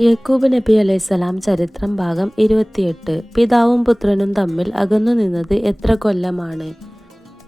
യക്കൂബ് നബി അലൈഹിസ്സലാം ചരിത്രം ഭാഗം ഇരുപത്തിയെട്ട്. പിതാവും പുത്രനും തമ്മിൽ അകന്നു നിന്നത് എത്ര കൊല്ലമാണ്?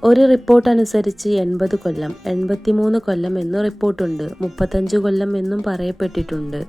ഒരു റിപ്പോർട്ട് അനുസരിച്ച് എൺപത് കൊല്ലം എൺപത്തിമൂന്ന് കൊല്ലം എന്നു റിപ്പോർട്ടുണ്ട്. മുപ്പത്തഞ്ച് കൊല്ലം എന്നും പറയപ്പെട്ടിട്ടുണ്ട്.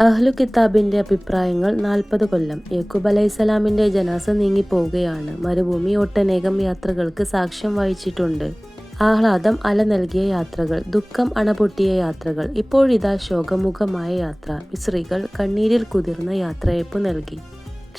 അഹ്ലു കിതാബിന്റെ അഭിപ്രായങ്ങൾ നാൽപ്പത് കൊല്ലം. യക്കൂബ് അലൈഹിസ്സലാമിന്റെ ജനാസ നീങ്ങിപ്പോവുകയാണ്. മരുഭൂമി ഒട്ടനേകം യാത്രകൾക്ക് സാക്ഷ്യം വഹിച്ചിട്ടുണ്ട്. ആഹ്ലാദം അല നൽകിയ യാത്രകൾ ദുഃഖം അണപൊട്ടിയ യാത്രകൾ ഇപ്പോഴിതാ ശോകമുഖമായ യാത്ര മിശ്രികൾ കണ്ണീരിൽ കുതിർന്ന യാത്രയപ്പ് നൽകി.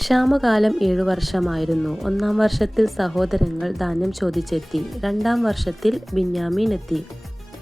ക്ഷാമകാലം ഏഴു വർഷമായിരുന്നു. ഒന്നാം വർഷത്തിൽ സഹോദരങ്ങൾ ധാന്യം ചോദിച്ചെത്തി. രണ്ടാം വർഷത്തിൽ ബിന്യാമീനെത്തി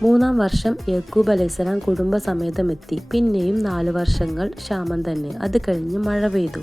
മൂന്നാം വർഷം യക്കൂബ് അലൈസലാം കുടുംബസമേതമെത്തി. പിന്നെയും നാല് വർഷങ്ങൾ ക്ഷാമം തന്നെ. അത് കഴിഞ്ഞ് മഴ പെയ്തു.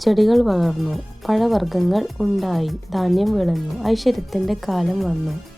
ചെടികൾ വളർന്നു. പഴവർഗങ്ങൾ ഉണ്ടായി. ധാന്യം വിളഞ്ഞു. ഐശ്വര്യത്തിന്റെ കാലം വന്നു.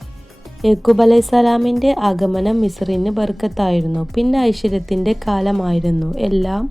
യക്കൂബ് അലൈഹിസ്സലാമിന്റെ ആഗമനം മിസറിന് ബർക്കത്തായിരുന്നു. പിന്നെ ഐശ്വര്യത്തിന്റെ കാലമായിരുന്നു. എല്ലാം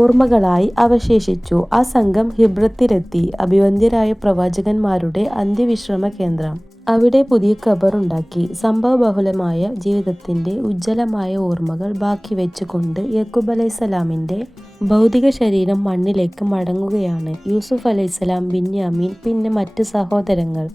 ഓർമ്മകളായി അവശേഷിച്ചു. ആ സംഘം ഹിബ്രത്തിലെത്തി. അഭിവന്ദ്യരായ പ്രവാചകന്മാരുടെ അന്ത്യവിശ്രമ കേന്ദ്രം. അവിടെ പുതിയ ഖബർ ഉണ്ടാക്കി. സംഭവബഹുലമായ ജീവിതത്തിന്റെ ഉജ്ജ്വലമായ ഓർമ്മകൾ ബാക്കി വെച്ചുകൊണ്ട് യക്കൂബ് അലൈഹിസ്സലാമിന്റെ ഭൗതിക ശരീരം മണ്ണിലേക്ക് മടങ്ങുകയാണ്. യൂസുഫ് അലൈഹിസ്സലാം ബിന്യാമീൻ പിന്നെ മറ്റ് സഹോദരങ്ങൾ.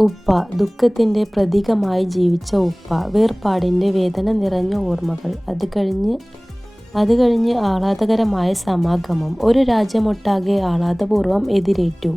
ഉപ്പ ദുഃഖത്തിന്റെ പ്രതീകമായി ജീവിച്ച ഉപ്പ വേർപാടിന്റെ വേദന നിറഞ്ഞ ഓർമ്മകൾ. അത് കഴിഞ്ഞ് അത് കഴിഞ്ഞ് ആഹ്ലാദകരമായ സമാഗമം. ഒരു രാജ്യമൊട്ടാകെ ആഹ്ലാദപൂർവം എതിരേറ്റു.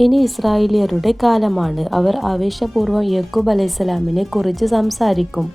ഇനി ഇസ്രായേലിയരുടെ കാലമാണ്. അവർ ആവേശപൂർവം യക്കൂബ് അലൈഹിസ്സലാമിനെ കുറിച്ച് സംസാരിക്കും.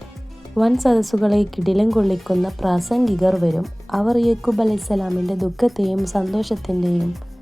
വൻ സദസ്സുകളെ കിടിലം കൊള്ളിക്കുന്ന പ്രാസംഗികർ വരും. അവർ യക്കൂബ് അലൈഹിസ്സലാമിന്റെ ദുഃഖത്തെയും സന്തോഷത്തിന്റെയും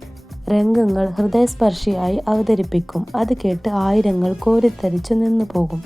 രംഗങ്ങൾ ഹൃദയസ്പർശിയായി അവതരിപ്പിക്കും. അത് കേട്ട് ആയിരങ്ങൾ കോരിത്തരിച്ചു നിന്നു പോകും.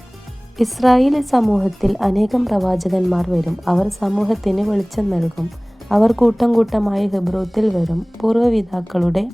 ഇസ്രായേലി സമൂഹത്തിൽ അനേകം പ്രവാചകന്മാർ വരും. അവർ സമൂഹത്തിന് വെളിച്ചം നൽകും. അവർ കൂട്ടം കൂട്ടമായി ഹെബ്രോത്തിൽ വരും. പൂർവവിതാക്കളുടെ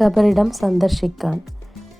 കബറിടം സന്ദർശിക്കാൻ.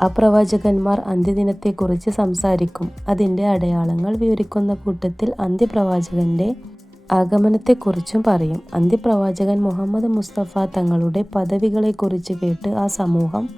ആ പ്രവാചകന്മാർ അന്ത്യദിനത്തെക്കുറിച്ച് സംസാരിക്കും. അതിന്റെ അടയാളങ്ങൾ വിവരിക്കുന്ന കൂട്ടത്തിൽ അന്ത്യപ്രവാചകന്റെ ആഗമനത്തെക്കുറിച്ചും പറയും. അന്ത്യപ്രവാചകൻ മുഹമ്മദ് മുസ്തഫ തങ്ങളുടെ പദവികളെക്കുറിച്ച് കേട്ട് ആ സമൂഹം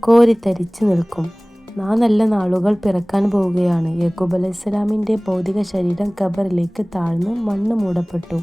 കോരിത്തരിച്ചു നിൽക്കും. നാ നല്ല നാളുകൾ പിറക്കാൻ പോവുകയാണ്. യക്കൂബ് അലൈഹിസ്സലാമിന്റെ ഭൗതിക ശരീരം ഖബറിലേക്ക് താഴ്ന്ന് മണ്ണ് മൂടപ്പെട്ടു.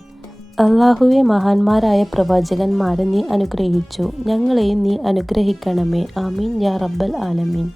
അള്ളാഹുവെ മഹാന്മാരായ പ്രവാചകന്മാരെ നീ അനുഗ്രഹിച്ചു. ഞങ്ങളെയും നീ അനുഗ്രഹിക്കണമേ. ആമീൻ. യാ റബ്ബൽ ആലമീൻ.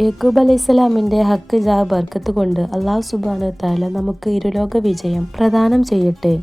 യക്കൂബ് അലൈഹിസ്സലാമിന്റെ ഹക്ക് ജാ ബർക്കത്ത് കൊണ്ട് അള്ളാഹു സുബാന താല നമുക്ക് ഇരുലോക വിജയം പ്രദാനം ചെയ്യട്ടെ.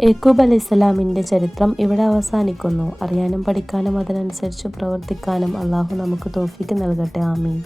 യക്കൂബ് അലൈഹിസ്സലാമിന്റെ ചരിത്രം ഇവിടെ അവസാനിക്കുന്നു. അറിയാനും പഠിക്കാനും അതിനനുസരിച്ച് പ്രവർത്തിക്കാനും അള്ളാഹു നമുക്ക് തോഫിക്ക് നൽകട്ടെ. ആമീൻ.